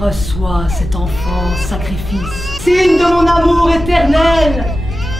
Reçois cet enfant sacrifice, signe de mon amour éternel.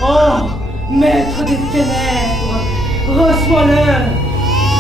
Oh, maître des ténèbres, reçois-le,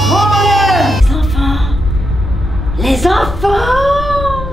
prends-le. Les enfants, les enfants.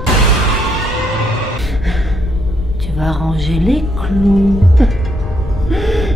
Tu vas ranger les clous.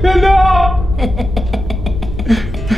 Non